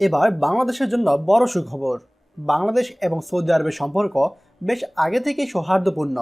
এবার বাংলাদেশের জন্য বড় সুখবর। বাংলাদেশ এবং সৌদি আরবের সম্পর্ক বেশ আগে থেকেই সৌহার্দ্যপূর্ণ।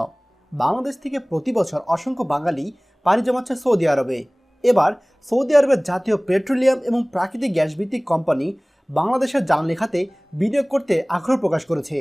বাংলাদেশ থেকে প্রতি বছর অসংখ্য বাঙালি পাড়ি জমাচ্ছে সৌদি আরবে। এবার সৌদি আরবের জাতীয় পেট্রোলিয়াম এবং প্রাকৃতিক গ্যাস ভিত্তিক কোম্পানি বাংলাদেশের জ্বালানি খাতে বিনিয়োগ করতে আগ্রহ প্রকাশ করেছে।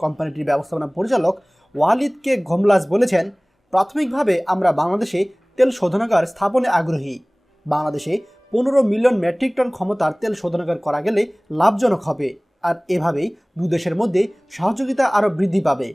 কোম্পানিটির ব্যবস্থাপনা পরিচালক ওয়ালিদ কে ঘোমলাজ বলেছেন, প্রাথমিকভাবে আমরা বাংলাদেশে তেল শোধনাগার স্থাপনে আগ্রহী। বাংলাদেশে পনেরো মিলিয়ন মেট্রিক টন ক্ষমতার তেল শোধনাগার করা গেলে লাভজনক হবে। আর এভাবেই দু দেশের মধ্যে সহযোগিতা আরও বৃদ্ধি পাবে।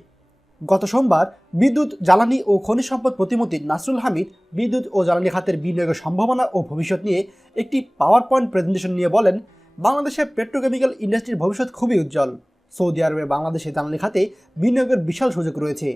গত সোমবার বিদ্যুৎ, জ্বালানি ও খনিজ সম্পদ প্রতিমন্ত্রী নাসরুল হামিদ বিদ্যুৎ ও জ্বালানি খাতের বিনিয়োগের সম্ভাবনা ও ভবিষ্যৎ নিয়ে একটি পাওয়ার পয়েন্ট প্রেজেন্টেশন নিয়ে বলেন, বাংলাদেশের পেট্রোকেমিক্যাল ইন্ডাস্ট্রির ভবিষ্যৎ খুবই উজ্জ্বল। সৌদি আরবে বাংলাদেশে জ্বালানি খাতে বিনিয়োগের বিশাল সুযোগ রয়েছে।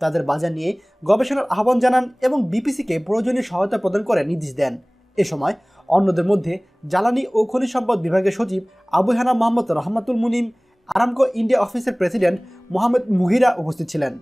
তাদের বাজার নিয়ে গবেষণার আহ্বান জানান এবং বিপিসিকে প্রয়োজনীয় সহায়তা প্রদান করে নির্দেশ দেন। এ সময় অন্যদের মধ্যে জ্বালানি ও খনিজ সম্পদ বিভাগের সচিব আবু হানা মোহাম্মদ রহমাতুল মুনিম, আরামকো ইন্ডিয়া অফিসের প্রেসিডেন্ট মোহাম্মদ মুহিরা উপস্থিত ছিলেন।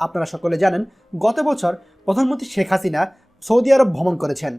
আপনারা সকলে জানেন, গত বছর প্রধানমন্ত্রী শেখ হাসিনা সৌদি আরব ভ্রমণ করেছেন।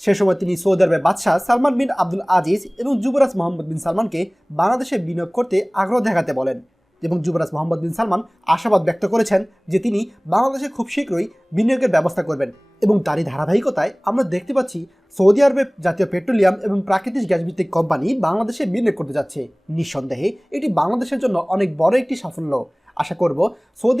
সে সময় তিনি সৌদি আরবের বাদশাহ সালমান বিন আব্দুল আজিজ এবং যুবরাজ মোহাম্মদ বিন সালমানকে বাংলাদেশে বিনিয়োগ করতে আগ্রহ দেখাতে বলেন এবং যুবরাজ মোহাম্মদ বিন সালমান আশাবাদ ব্যক্ত করেছেন যে তিনি বাংলাদেশে খুব শীঘ্রই বিনিয়োগের ব্যবস্থা করবেন। এবং তারই ধারাবাহিকতায় আমরা দেখতে পাচ্ছি সৌদি আরবের জাতীয় পেট্রোলিয়াম এবং প্রাকৃতিক গ্যাস ভিত্তিক কোম্পানি বাংলাদেশে বিনিয়োগ করতে যাচ্ছে। নিঃসন্দেহে, এটি বাংলাদেশের জন্য অনেক বড় একটি সাফল্য। আশা করব, সৌদি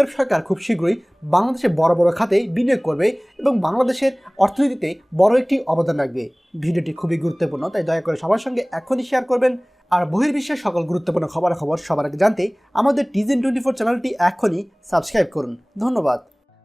আরব সরকার খুব শীঘ্রই বাংলাদেশে বড় বড় খাতে বিনিয়োগ করবে এবং বাংলাদেশের অর্থনীতিতে বড় একটি অবদান রাখবে। ভিডিওটি খুবই গুরুত্বপূর্ণ, তাই দয়া করে সবার সঙ্গে এখনই শেয়ার করবেন। আর বহির্বিশ্বের সকল গুরুত্বপূর্ণ খবরাখবর সবার আগে জানতে আমাদের টিজেন টোয়েন্টি ফোর চ্যানেলটি এখনই সাবস্ক্রাইব করুন। ধন্যবাদ।